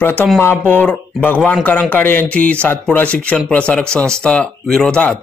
प्रथम महापौर भगवान करंकाड यांची सातपुडा शिक्षण प्रसारक संस्था विरोधात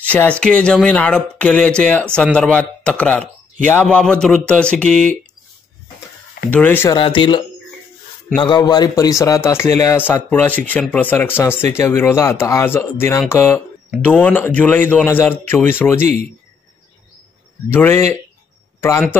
शासकीय जमीन हडप केल्याच्या संदर्भात तक्रार. याबाबत वृत्त असे की धुळे शहरातील नगावबारी परिसरात असलेल्या सातपुडा शिक्षण प्रसारक संस्थेच्या विरोधात आज दिनांक दोन जुलै दोन हजार चोवीस रोजी धुळे प्रांत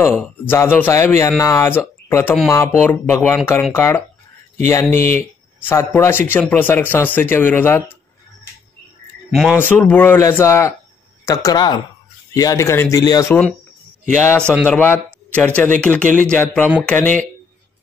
जाधव साहेब यांना आज प्रथम महापौर भगवान करंकाड यांनी सातपुडा शिक्षण प्रसारक संस्थेच्या विरोधात महसूल बुडवल्याचा तक्रार या ठिकाणी दिली असून या संदर्भात चर्चा देखील केली ज्यात प्रामुख्याने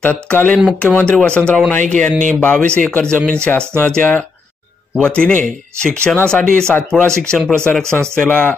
तत्कालीन मुख्यमंत्री वसंतराव नाईक यांनी बावीस एकर जमीन शासनाच्या वतीने शिक्षणासाठी सातपुडा शिक्षण प्रसारक संस्थेला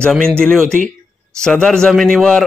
जमीन दिली होती. सदर जमिनीवर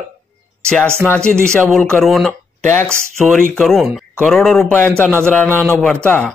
शासनाची दिशाभूल करून टॅक्स चोरी करून करोडो रुपयांचा नजराना न भरता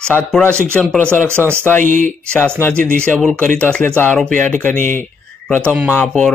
सातपुडा शिक्षण प्रसारक संस्था ही शासनाची दिशाभूल करीत असल्याचा आरोप या ठिकाणी प्रथम महापौर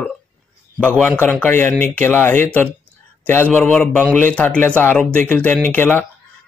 भगवान करंकाळ यांनी केला आहे. तर त्याचबरोबर बंगले थाटल्याचा आरोप देखील त्यांनी केला.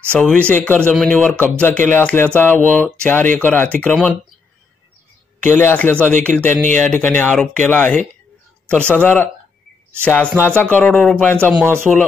सव्वीस एकर जमिनीवर कब्जा केला असल्याचा व चार एकर अतिक्रमण केले असल्याचा देखील त्यांनी या ठिकाणी आरोप केला आहे. तर सदर शासनाचा करोडो रुपयांचा महसूल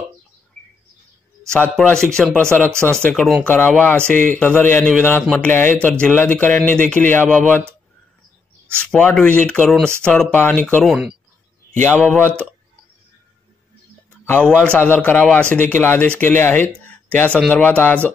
सातपुडा शिक्षण प्रसारक संस्थेकडून करावा असे सदर या निवेदनात म्हटले आहे. तर जिल्हाधिकाऱ्यांनी देखील याबाबत स्पॉट व्हिजिट करून स्थळ पाहणी करून याबाबत अहवाल सादर करावा असे देखील आदेश केले आहेत. त्या संदर्भात आज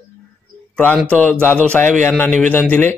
प्रांत जाधव साहेब यांना निवेदन दिले.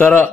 तर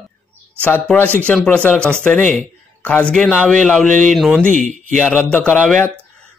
सातपुडा शिक्षण प्रसारक संस्थेने खाजगी नावे लावलेली नोंदी या रद्द कराव्यात.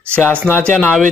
शासनाच्या नावे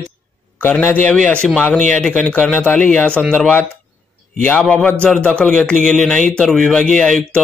करण्यात यावी अशी मागणी या ठिकाणी करण्यात आली. या संदर्भात याबाबत जर दखल घेतली गेली नाही तर विभागीय आयुक्त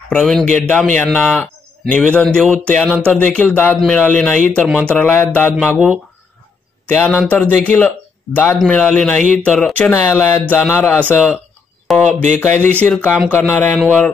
प्रवीण गेड्डाम यांना निवेदन देऊ. त्यानंतर देखील दाद मिळाली नाही तर मंत्रालयात दाद मागू. त्यानंतर देखील दाद मिळाली नाही तर उच्च न्यायालयात जाणार असं बेकायदेशीर काम करणाऱ्यांवर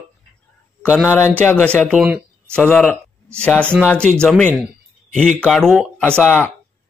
करणाऱ्यांच्या घशातून सदर शासनाची जमीन ही काढू असा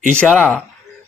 इशारा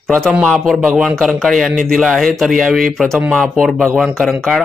प्रथम महापौर भगवान करंकाळ यांनी दिला आहे. तर यावेळी प्रथम महापौर भगवान करंकाळ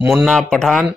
मुन्ना पठाण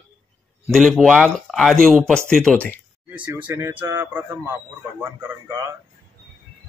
दिलीप वाघ आदी उपस्थित होते. मी शिवसेनेचा प्रथम महापौर भगवान करंकाळ.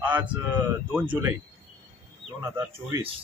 आज दोन जुलै दोन हजार चोवीस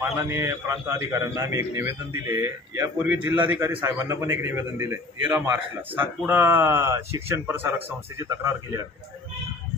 माननीय प्रांत अधिकाऱ्यांना आम्ही एक निवेदन दिले. यापूर्वी जिल्हाधिकारी साहेबांना पण एक निवेदन दिले. तेरा मार्चला सातपुडा शिक्षण प्रसारक संस्थेची तक्रार केली आहे.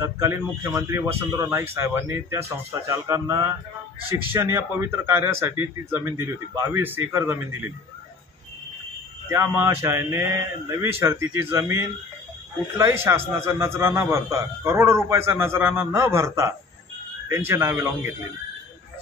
तत्कालीन मुख्यमंत्री वसंतराव नाईक साहेबांनी त्या संस्था चालकांना शिक्षण या पवित्र कार्यासाठी ती जमीन दिली होती. बावीस एकर जमीन दिलेली. त्या महाशयाने नवी शर्तीची जमीन कुठलाही शासनाचा नजराना भरता करोडो रुपयाचा नजराना न भरता त्यांचे नावे लावून घेतलेली.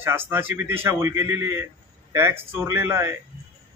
शासनाची बी दिशाभूल केलेली आहे. टॅक्स चोरलेला आहे.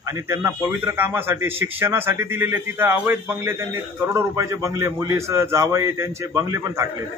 आणि त्यांना पवित्र कामासाठी शिक्षणासाठी दिलेले तिथं अवैध बंगले त्यांनी करोडो रुपयाचे बंगले मुलीचं जावई त्यांचे बंगले पण थाटलेले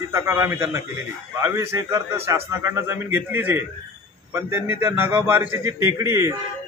ती तक्रार आम्ही त्यांना केलेली बावीस एकर तर शासनाकडनं जमीन घेतलीच आहे. पण त्यांनी त्या नगावबारीची जी टेकडी आहे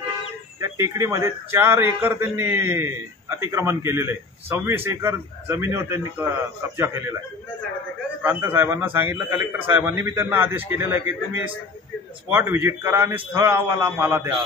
त्या टेकडीमध्ये चार एकर त्यांनी अतिक्रमण केलेलं आहे. सव्वीस एकर जमिनीवर त्यांनी कब्जा केलेला आहे. प्रांत साहेबांना सांगितलं कलेक्टर साहेबांनी बी त्यांना आदेश केलेला आहे की तुम्ही स्पॉट व्हिजिट करा आणि स्थळ अहवाल आम्हाला द्या.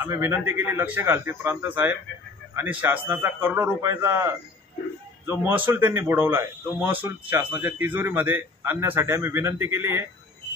आम्ही विनंती केली लक्ष घालते प्रांत साहेब. आणि शासनाचा करोडो रुपयाचा जो महसूल त्यांनी बुडवला आहे तो महसूल शासनाच्या तिजोरीमध्ये आणण्यासाठी आम्ही विनंती केली आहे.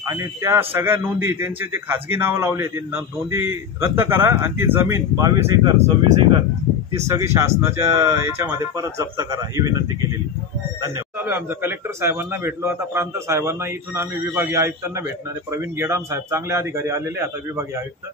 आणि त्या सगळ्या नोंदी त्यांचे जे खाजगी नावं लावले ते नोंदी रद्द करा आणि ती जमीन बावीस एकर सव्वीस एकर ती सगळी शासनाच्या याच्यामध्ये परत जप्त करा ही विनंती केलेली. धन्यवाद. चालू आहे आमचं. कलेक्टर साहेबांना भेटलो. आता प्रांत साहेबांना इथून आम्ही विभागीय आयुक्तांना भेटणार आहे. प्रवीण गेडाम साहेब चांगले अधिकारी आलेले आता विभागीय आयुक्त.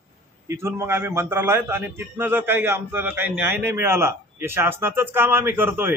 इथून मग आम्ही मंत्रालयात आणि तिथनं जर काही आमचं काही न्याय नाही मिळाला हे शासनाचंच काम आम्ही करतोय.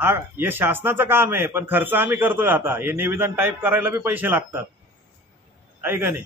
हा हे शासनाचं काम आहे पण खर्च आम्ही करतोय आता. हे निवेदन टाईप करायला बी पैसे लागतात. आहे का नाही?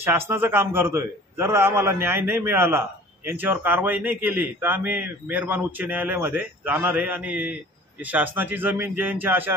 शासनाचं काम करतोय. जर आम्हाला न्याय नाही मिळाला यांच्यावर कारवाई नाही केली तर आम्ही मेहरबान उच्च न्यायालयामध्ये जाणार आहे आणि शासनाची जमीन ज्यांच्या अशा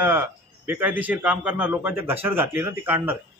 बेकायदेशीर काम करणार लोकांच्या घशात घातली ना ती काढणार आहे.